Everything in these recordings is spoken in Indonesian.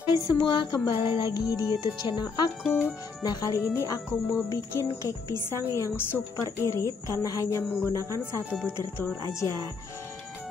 Hai semua, kembali lagi di YouTube channel aku. Nah, kali ini aku mau bikin cake pisang yang super irit karena hanya menggunakan satu butir telur aja.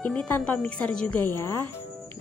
Ini tanpa mixer juga ya.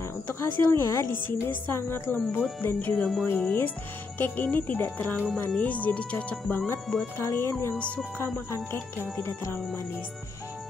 Nah, untuk hasilnya di sini sangat lembut dan juga moist. Cake ini tidak terlalu manis, jadi cocok banget buat kalian yang suka makan cake yang tidak terlalu manis.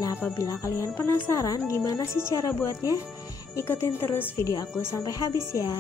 Nah, apabila kalian penasaran gimana sih cara buatnya, ikutin terus video aku sampai habis ya.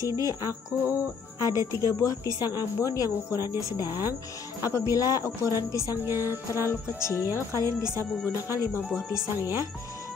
Sini aku ada tiga buah pisang Ambon yang ukurannya sedang. Apabila ukuran pisangnya terlalu kecil, kalian bisa menggunakan lima buah pisang ya.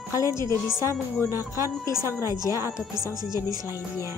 Kalian juga bisa menggunakan pisang raja atau pisang sejenis lainnya.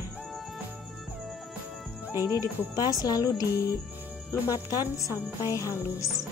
Nah, ini dikupas lalu dilumatkan sampai halus.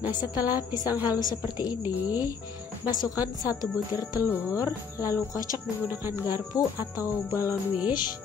Nah, setelah pisang halus seperti ini, masukkan satu butir telur, lalu kocok menggunakan garpu atau balon wish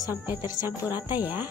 sampai tercampur rata ya.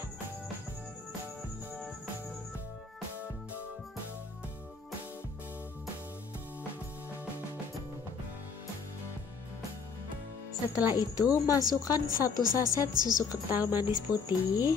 Setelah itu, masukkan satu saset susu kental manis putih.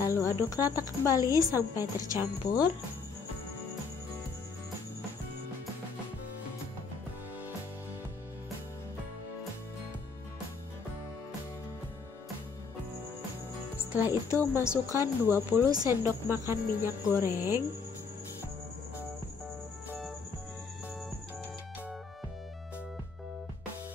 Lalu aduk rata kembali sampai tercampur. Setelah itu masukkan 20 sendok makan minyak goreng.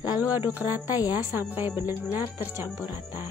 Lalu aduk rata ya sampai benar-benar tercampur rata.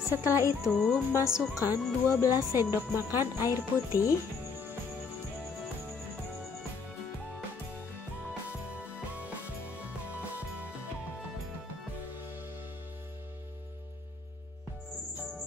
Setelah itu masukkan 12 sendok makan air putih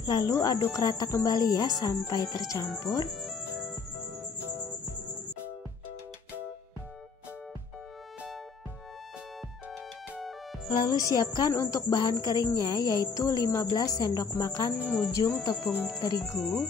Lalu aduk rata kembali ya sampai tercampur. Lalu siapkan untuk bahan keringnya yaitu 15 sendok makan mujung tepung terigu.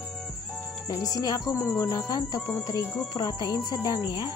Nah, di sini aku menggunakan tepung terigu protein sedang ya.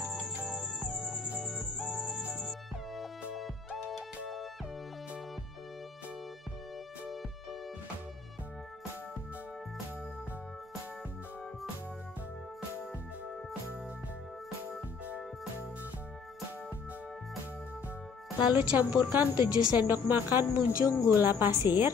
Lalu campurkan 7 sendok makan munjung gula pasir.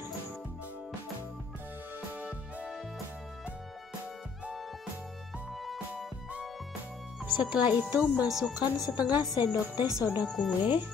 Setelah itu masukkan setengah sendok teh soda kue.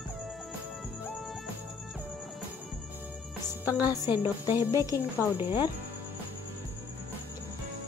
Setengah sendok teh baking powder.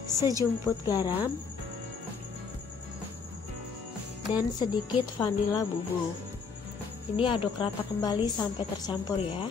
Sejumput garam dan sedikit vanila bubuk. Ini aduk rata kembali sampai tercampur ya.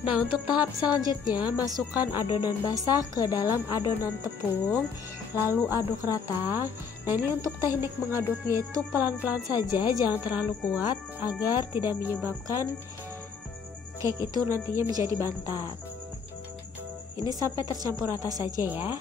Nah, untuk tahap selanjutnya, masukkan adonan basah ke dalam adonan tepung, lalu aduk rata. Nah, ini untuk teknik mengaduknya itu pelan-pelan saja, jangan terlalu kuat agar tidak menyebabkan cake itu nantinya menjadi bantat. Ini sampai tercampur rata saja ya.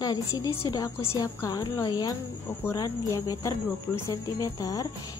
Nah, di sini sudah aku siapkan loyang ukuran diameter 20 cm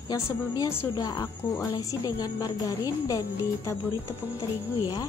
yang sebelumnya sudah aku olesi dengan margarin dan ditaburi tepung terigu ya.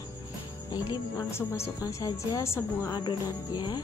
Nah, ini langsung masukkan saja semua adonannya.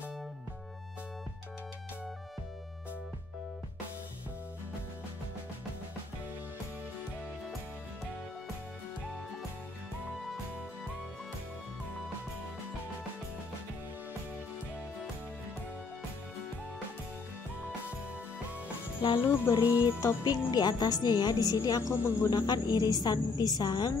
Lalu beri topping di atasnya ya. Di sini aku menggunakan irisan pisang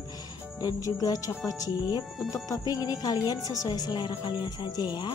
dan juga choco chip. Untuk topping ini kalian sesuai selera kalian saja ya.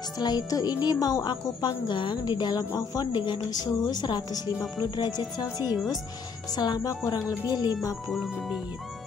Setelah itu ini mau aku panggang di dalam oven dengan suhu 150 derajat celcius selama kurang lebih 50 menit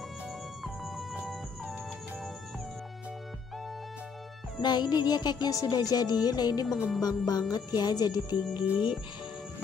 Nah ini dia cake nya sudah jadi. Nah ini mengembang banget ya jadi tinggi.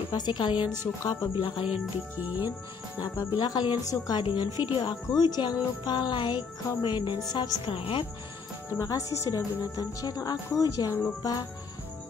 Pasti kalian suka apabila kalian bikin. Nah apabila kalian suka dengan video aku Jangan lupa like, comment, dan subscribe. Terima kasih sudah menonton channel aku. Jangan lupa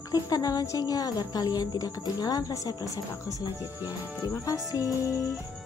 klik tanda loncengnya Agar kalian tidak ketinggalan resep-resep aku selanjutnya. Terima kasih